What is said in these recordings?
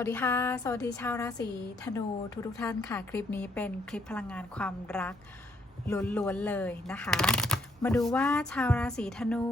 วัสดีค่ะ สวัสดีชาวราศีธนูทุกทุกท่านค่ะ คลิปนี้เป็นคลิปพลังงานความรักล้วนๆเลยนะคะ มาดูว่าชาวราศีธนู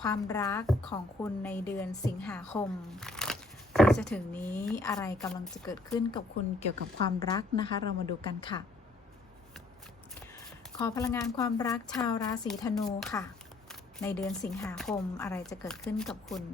ความรักของคุณในเดือนสิงหาคม ที่จะถึงนี้อะไรกำลังจะเกิดขึ้นกับคุณเกี่ยวกับความรักนะคะ เรามาดูกันค่ะ ขอพลังงานความรักชาวราศีธนูค่ะ ในเดือนสิงหาคมอะไรจะเกิดขึ้นกับคุณ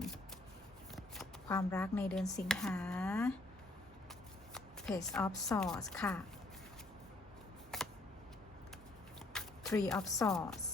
ความรักในเดือนสิงหา Page of Swords ค่ะ Three of Swords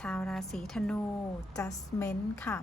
ชาวราศีธนู Judgment ค่ะ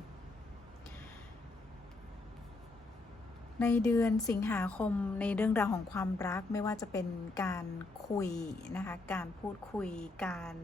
ในเดือนสิงหาคมในเรื่องราวของความรักไม่ว่าจะเป็นการคุยนะคะ การพูดคุย การ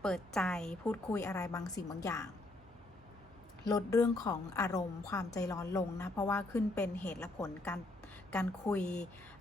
เปิดใจพูดคุยอะไรบางสิ่งบางอย่าง ลดเรื่องของอารมณ์ความใจร้อนลงนะเพราะว่าขึ้นเป็นเหตุและผลการการคุย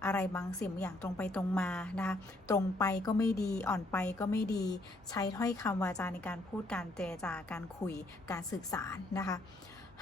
อะไรบางสิ่งอย่างตรงไปตรงมานะคะตรงไปก็ไม่ดีอ่อนไปก็ไม่ดี ใช้ถ้อยคำวาจาในการพูดการเจรจาการคุยการสื่อสารนะคะ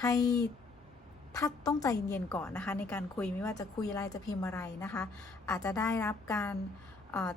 ให้ถ้าต้องใจเย็นๆก่อนนะคะ ในการคุยไม่ว่าจะคุยอะไรจะพิมพ์อะไรนะคะ อาจจะได้รับการ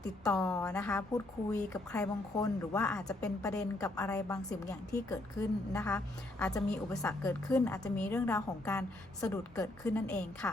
ติดต่อนะคะ พูดคุยกับใครบางคน หรือว่าอาจจะเป็นประเด็นกับอะไรบางสิ่งอย่างที่เกิดขึ้นนะคะ อาจจะมีอุปสรรคเกิดขึ้น อาจจะมีเรื่องราวของการสะดุดเกิดขึ้นนั่นเองค่ะ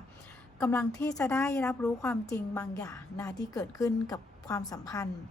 กำลังที่จะได้รับรู้ความจริงบางอย่างนะที่เกิดขึ้นกับความสัมพันธ์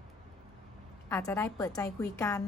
อาจจะได้เปิดใจคุยกัน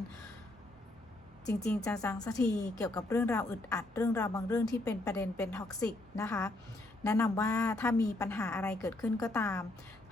จริงๆจังๆสักทีเกี่ยวกับเรื่องราวอึดอัด เรื่องราวบางเรื่องที่เป็นประเด็นเป็นท็อกซิกนะคะ แนะนำว่าถ้ามีปัญหาอะไรเกิดขึ้นก็ตาม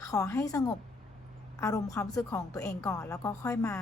ขอให้สงบ อารมณ์ความรู้สึกของตัวเองก่อน แล้วก็ค่อยมา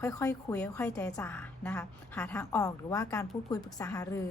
ค่อยๆคคุยค่อยๆเจรจานะคะหาทางออกหรือว่าการพูดคุยปรึกษาหารือ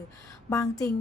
บางจริง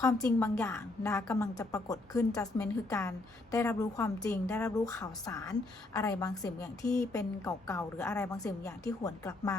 ความจริงบางอย่างนะคะกำลังจะปรากฏขึ้น judgment คือการได้รับรู้ความจริง ได้รับรู้ข่าวสาร อะไรบางสิ่งบางอย่างที่เป็นเก่าๆ หรืออะไรบางสิ่งบางอย่างที่หวนกลับมา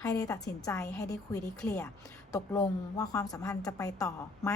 ให้ได้ตัดสินใจ ให้ได้คุยได้เคลียร์ตกลงว่าความสัมพันธ์จะไปต่อไหม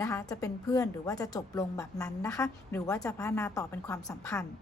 นะคะ จะเป็นเพื่อนหรือว่าจะจบลงแบบนั้นนะคะ หรือว่าจะพัฒนาต่อเป็นความสัมพันธ์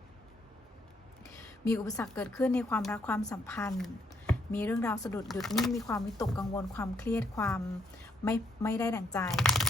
มีอุปสรรคเกิดขึ้นในความรักความสัมพันธ์ มีเรื่องราวสะดุดหยุดนิ่งมีความวิตกกังวลความเครียดความไม่ไม่ได้ดั่งใจ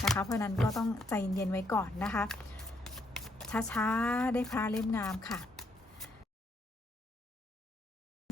นะคะ เพราะฉะนั้นก็ต้องใจเย็นๆไว้ก่อนนะคะ ช้าๆ ได้พระเล่มงามค่ะ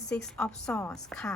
Six of Swords ค่ะ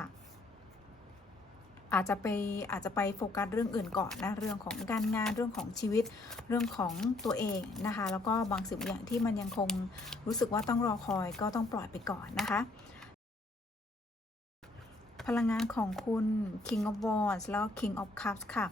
อาจจะไปอาจจะไปโฟกัสเรื่องอื่นก่อนนะเรื่องของการงานเรื่องของชีวิตเรื่องของตัวเองนะคะ แล้วก็บางสิ่งอย่างที่มันยังคงรู้สึกว่าต้องรอคอยก็ต้องปล่อยไปก่อนนะคะพลังงานของคุณ King of Wands แล้ว King of Cups ค่ะ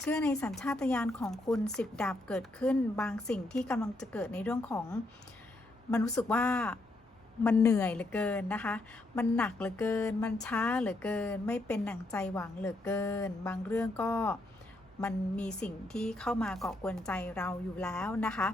เชื่อในสัญชาตญาณของคุณสิบดาบเกิดขึ้น บางสิ่งที่กำลังจะเกิดในเรื่องของ มันรู้สึกว่า มันเหนื่อยเหลือเกินนะคะ มันหนักเหลือเกิน มันช้าเหลือเกิน ไม่เป็นหนังใจหวังเหลือเกิน บางเรื่องก็มันมีสิ่งที่เข้ามาเกาะกวนใจเราอยู่แล้วนะคะ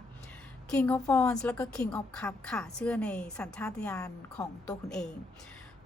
King of Wands แล้วก็ King of Cups ค่ะ เชื่อในสัญชาตญาณของตัวคุณเอง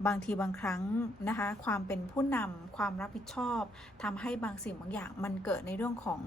บางทีบางครั้งนะคะ ความเป็นผู้นำความรับผิดชอบทำให้บางสิ่งบางอย่างมันเกิดในเรื่องของ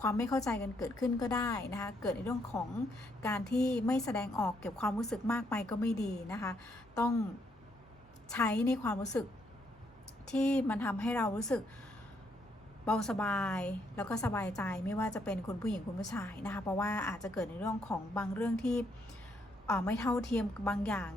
ความไม่เข้าใจกันเกิดขึ้นก็ได้นะคะ เกิดในเรื่องของการที่ไม่แสดงออกเก็บความรู้สึกมากไปก็ไม่ดีนะคะ ต้องใช้ในความรู้สึกที่มันทำให้เรารู้สึกเบาสบายแล้วก็สบายใจไม่ว่าจะเป็นคุณผู้หญิงคุณผู้ชายนะคะ เพราะว่าอาจจะเกิดในเรื่องของบางเรื่องที่ไม่เท่าเทียมบางอย่าง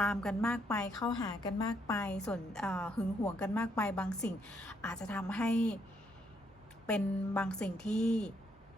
ตามกันมากไปเข้าหากันมากไป ส่วนหึงหวงกันมากไปบางสิ่งอาจจะทำให้ เป็นบางสิ่งที่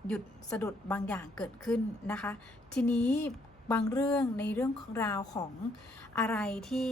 หยุดสะดุดบางอย่างเกิดขึ้นนะคะ ทีนี้บางเรื่องในเรื่องของราวของอะไรที่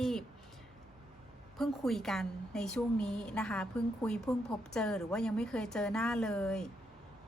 เพิ่งคุยกันในช่วงนี้นะคะเพิ่งคุยเพิ่งพบเจอหรือว่ายังไม่เคยเจอหน้าเลย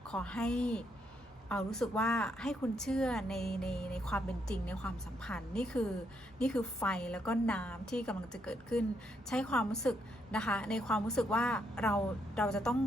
ขอให้เอารู้สึกว่าให้คุณเชื่อในในในความเป็นจริงในความสัมพันธ์นี่คือนี่คือไฟแล้วก็น้ำที่กำลังจะเกิดขึ้น ใช้ความรู้สึกนะคะ ในความรู้สึกว่าเราเราจะต้อง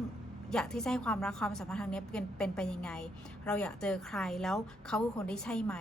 อยากที่จะให้ความรักความสัมพันธ์ทางนี้เป็นเป็นไปยังไง เราอยากเจอใครแล้วเขาคือคนที่ใช่ไหม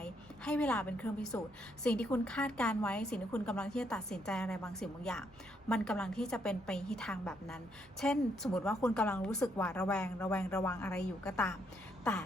ให้เวลาเป็นเครื่องพิสูจน์ สิ่งที่คุณคาดการไว้ สิ่งที่คุณกำลังที่จะตัดสินใจอะไรบางสิ่งบางอย่าง มันกำลังที่จะเป็นไปที่ทางแบบนั้น เช่น สมมติว่าคุณกำลังรู้สึกหวาดระแวง ระแวงระวังอะไรอยู่ก็ตาม แต่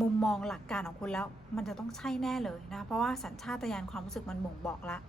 มุมมองหลักการของคุณแล้ว มันจะต้องใช่แน่เลยนะ เพราะว่าสัญชาตญาณความรู้สึกมันบ่งบอกแล้ว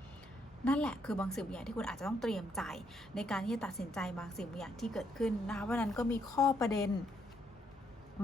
นั่นแหละคือบางสิ่งบางอย่างที่คุณอาจจะต้องเตรียมใจ ในการที่จะตัดสินใจบางสิ่งบางอย่างที่เกิดขึ้นนะคะเพรานั้นก็มีข้อประเด็น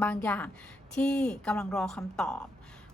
บางอย่างที่กำลังรอคำตอบ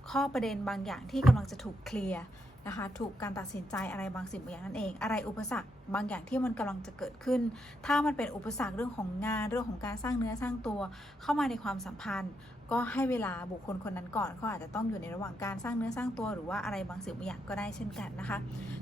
ข้อประเด็นบางอย่างที่กำลังจะถูกเคลียร์นะคะถูกการตัดสินใจอะไรบางสิ่งบางอย่างนั่นเอง อะไรอุปสรรคบางอย่างที่มันกำลังจะเกิดขึ้น ถ้ามันเป็นอุปสรรคเรื่องของงานเรื่องของการสร้างเนื้อสร้างตัวเข้ามาในความสัมพันธ์ ก็ให้เวลาบุคคลคนนั้นก่อนเขาอาจจะต้องอยู่ในระหว่างการสร้างเนื้อสร้างตัวหรือว่าอะไรบางสิ่งบางอย่างก็ได้เช่นกันนะคะ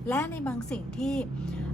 และในบางสิ่งที่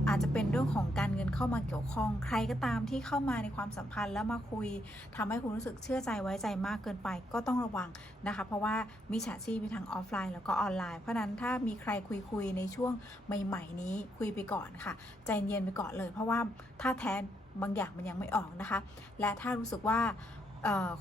อาจจะเป็นเรื่องของการเงินเข้ามาเกี่ยวข้อง ใครก็ตามที่เข้ามาในความสัมพันธ์แล้วมาคุยทำให้คุณรู้สึกเชื่อใจไว้ใจมากเกินไปก็ต้องระวังนะคะ เพราะว่ามีฉาชีพมีทั้งออฟไลน์แล้วก็ออนไลน์ เพราะนั้นถ้ามีใครคุยคุยในช่วงใหม่ ๆ นี้คุยไปก่อนค่ะ ใจเย็นไปก่อนเลย เพราะว่าถ้าแท้บางอย่างมันยังไม่ออกนะคะ และถ้ารู้สึกว่า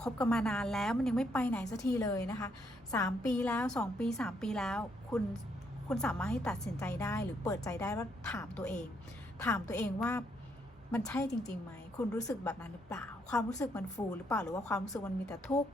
คบกันมานานแล้วมันยังไม่ไปไหนสักทีเลยนะคะ 3 ปีแล้ว 2 ปี 3 ปีแล้วคุณคุณสามารถที่ตัดสินใจได้หรือเปิดใจได้ว่าถามตัวเอง ถามตัวเองว่ามันใช่จริงๆไหม คุณรู้สึกแบบนั้นหรือเปล่า ความรู้สึกมันฟูหรือเปล่า หรือว่าความรู้สึกมันมีแต่ทุกข์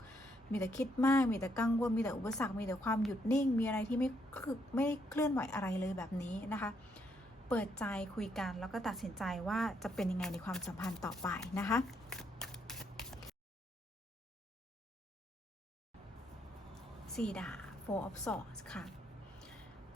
มีแต่คิดมาก มีแต่กังวล มีแต่อุปสรรค มีแต่ความหยุดนิ่ง มีอะไรที่ไม่คือไม่ได้เคลื่อนไหวอะไรเลยแบบนี้นะคะ เปิดใจคุยกันแล้วก็ตัดสินใจว่าจะเป็นยังไงในความสัมพันธ์ต่อไปนะคะ สี่ดาบ four of swords ค่ะ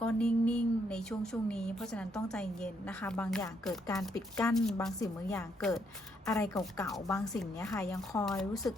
ก็นิ่งๆ ในช่วงช่วงนี้ เพราะฉะนั้นต้องใจเย็นนะคะ บางอย่างเกิดการปิดกั้น บางสิ่งบางอย่างเกิดอะไรเก่าๆ บางสิ่งเนี้ยค่ะ ยังคอยรู้สึก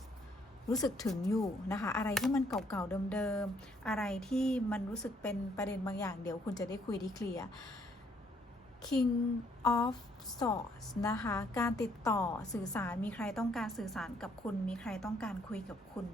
รู้สึกถึงอยู่นะคะ อะไรที่มันเก่าๆ เดิมๆ อะไรที่มันรู้สึกเป็นประเด็นบางอย่าง เดี๋ยวคุณจะได้คุยได้เคลียร์ King of Swords นะคะ การติดต่อสื่อสารมีใครต้องการสื่อสารกับคุณ มีใครต้องการคุยกับคุณ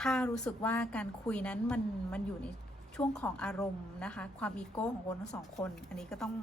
ถ้ารู้สึกว่าการคุยนั้นมันมันอยู่ในช่วงของอารมณ์นะคะ ความอีโก้ของคนทั้งสองคน อันนี้ก็ต้อง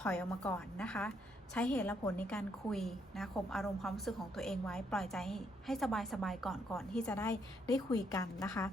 ถอยออกมาก่อนนะคะ ใช้เหตุและผลในการคุยนะข่มอารมณ์ความรู้สึกของตัวเองไว้ ปล่อยใจให้สบายสบายๆก่อนก่อนที่จะได้ได้คุยกันนะคะ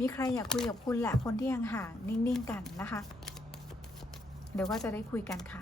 มีใครอยากคุยกับคุณแหละคนที่ยังห่างนิ่งๆกันนะคะ เดี๋ยวก็จะได้คุยกันค่ะ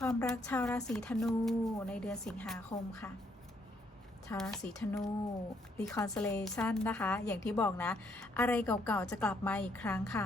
ความรักชาวราศีธนูในเดือนสิงหาคมค่ะ ชาวราศีธนู reconciliation นะคะ อย่างที่บอกนะ อะไรเก่าๆ จะกลับมาอีกครั้งค่ะ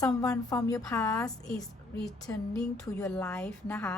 someone from your past is returning to your life นะคะ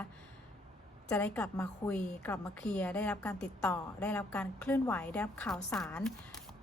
จะได้กลับมาคุย กลับมาเคลียร์ ได้รับการติดต่อ ได้รับการเคลื่อนไหว ได้รับข่าวสาร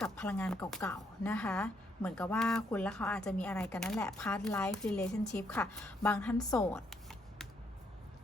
กับพลังงานเก่าๆ นะคะ เหมือนกับว่าคุณและเขาอาจจะมีอะไรกันนั่นแหละ past life relationship ค่ะ บางท่านโสด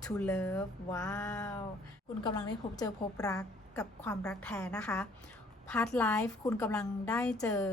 to love ว้าว คุณกำลังได้พบเจอพบรัก กับความรักแท้นะคะ past life คุณกำลังได้เจอ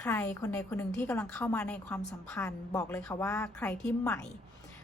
ใครคนใดคนหนึ่งที่กำลังเข้ามาในความสัมพันธ์ บอกเลยค่ะว่าใครที่ใหม่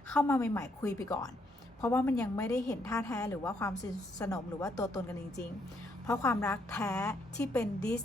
เข้ามาใหม่ ๆ คุยไปก่อน เพราะว่ามันยังไม่ได้เห็นท่าแท้หรือว่าความสนิทสนมหรือว่าตัวตนกันจริง ๆ เพราะความรักแท้ที่เป็น this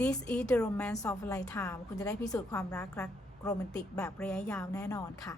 this is the romance of a lifetime คุณจะได้พิสูจน์ความรักรัก โรแมนติกแบบระยะยาวแน่นอนค่ะ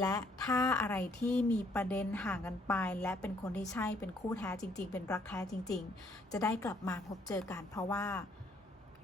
และถ้าอะไรที่มีประเด็นห่างกันไป และเป็นคนที่ใช่เป็นคู่แท้จริง ๆ เป็นรักแท้จริง ๆ จะได้กลับมาพบเจอกัน เพราะว่า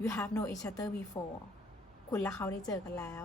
you have known each other before คุณและเขาได้เจอกันแล้ว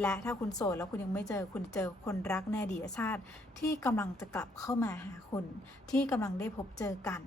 และถ้าคุณโสดแล้วคุณยังไม่เจอ คุณเจอคนรักในอดีตชาติ ที่กำลังจะกลับเข้ามาหาคุณ ที่กำลังได้พบเจอกัน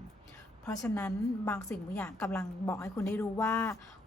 เพราะฉะนั้นบางสิ่งบางอย่างกำลังบอกให้คุณได้รู้ว่า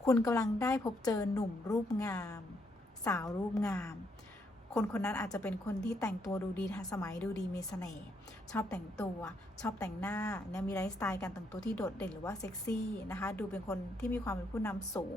คุณกำลังได้พบเจอหนุ่มรูปงาม สาวรูปงาม คนคนนั้นอาจจะเป็นคนที่แต่งตัวดูดีทันสมัยดูดีมีเสน่ห์ชอบแต่งตัว ชอบแต่งหน้าเนี่ยมีไลฟ์สไตล์การแต่งตัวที่โดดเด่นหรือว่าเซ็กซี่นะคะ ดูเป็นคนที่มีความเป็นผู้นำสูง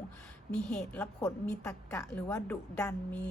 มีเหตุและผลมีตรรกะ หรือว่าดุดันมี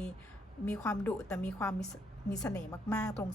มีความดุแต่มีความมีมีเสน่ห์มาก ๆ ตรง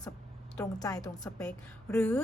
ตรงใจตรงสเปค หรือ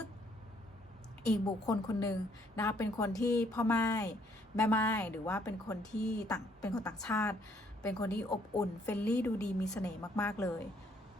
อีกบุคคลคนหนึ่งนะคะเป็นคนที่พ่อไม้แม่ไม้หรือว่าเป็นคนที่ต่างเป็นคนต่างชาติ เป็นคนที่อบอุ่นเฟรนลี่ดูดีมีเสน่ห์มากๆเลย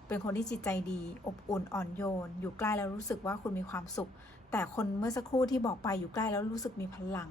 เป็นคนที่จิตใจดี อบอุ่นอ่อนโยน อยู่ใกล้แล้วรู้สึกว่าคุณมีความสุข แต่คนเมื่อสักครู่ที่บอกไปอยู่ใกล้แล้วรู้สึกมีพลัง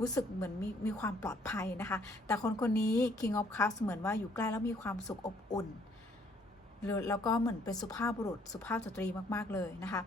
รู้สึกเหมือนมีมีความปลอดภัยนะคะ แต่คนคนนี้ King of Cups เหมือนว่าอยู่ใกล้แล้วมีความสุขอบอุ่นแล้วแล้วก็เหมือนเป็นสุภาพบุรุษสุภาพสตรีมาก ๆ เลยนะคะ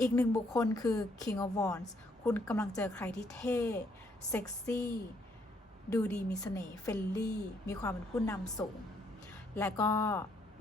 อีกหนึ่งบุคคลคือ King of Wands คุณกำลังเจอใครที่เท่ เซ็กซี่ ดูดีมีเสน่ห์เฟลลี่ มีความเป็นผู้นำสูง และก็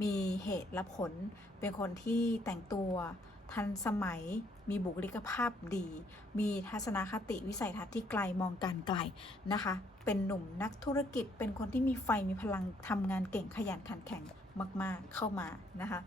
มีเหตุและผล เป็นคนที่แต่งตัวทันสมัย มีบุคลิกภาพดี มีทัศนคติวิสัยทัศน์ที่ไกลมองการไกลนะคะ เป็นหนุ่มนักธุรกิจ เป็นคนที่มีไฟมีพลังทำงานเก่งขยันขันแข็งมาก ๆ เข้ามานะคะ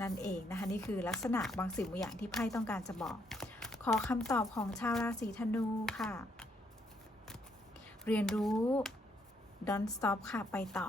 นั่นเองนะคะ นี่คือลักษณะบางสิ่งบางอย่างที่ไพ่ต้องการจะบอก ขอคำตอบของชาวราศีธนูค่ะ เรียนรู้ don't stop ค่ะ ไปต่อ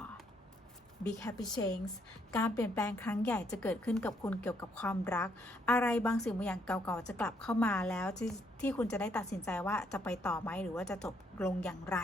big happy change การเปลี่ยนแปลงครั้งใหญ่จะเกิดขึ้นกับคุณเกี่ยวกับความรัก อะไรบางสิ่งบางอย่างเก่าๆ จะกลับเข้ามาแล้วที่ที่คุณจะได้ตัดสินใจว่าจะไปต่อไหมหรือว่าจะจบลงอย่างไร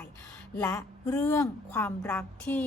และเรื่องความรักที่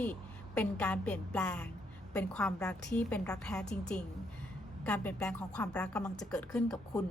เป็นการเปลี่ยนแปลง เป็นความรักที่เป็นรักแท้จริง ๆ การเปลี่ยนแปลงของความรักกำลังจะเกิดขึ้นกับคุณ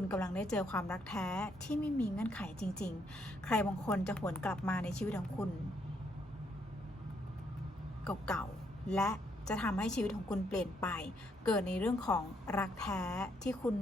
คุณกำลังได้เจอความรักแท้ที่ไม่มีเงื่อนไขจริง ๆ ใครบางคนจะหวนกลับมาในชีวิตของคุณเก่าๆ และจะทำให้ชีวิตของคุณเปลี่ยนไป เกิดในเรื่องของรักแท้ที่คุณ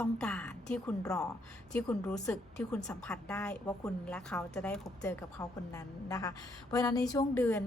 ต้องการที่คุณรอ ที่คุณรู้สึกที่คุณสัมผัสได้ว่าคุณและเขาจะได้พบเจอกับเขาคนนั้นนะคะ เพราะฉะนั้นในช่วงเดือน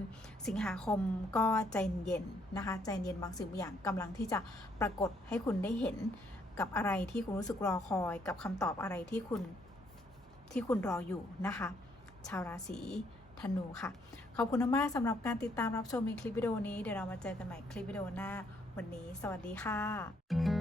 สิงหาคมก็ใจเย็นนะคะ ใจเย็นบางสิ่งบางอย่างกำลังที่จะปรากฏให้คุณได้เห็น กับอะไรที่คุณรู้สึกรอคอย กับคำตอบอะไรที่คุณที่คุณรออยู่นะคะ ชาวราศีธนูค่ะ ขอบคุณมากสำหรับการติดตามรับชมในคลิปวิดีโอนี้ เดี๋ยวเรามาเจอกันใหม่คลิปวิดีโอหน้า วันนี้ สวัสดีค่ะ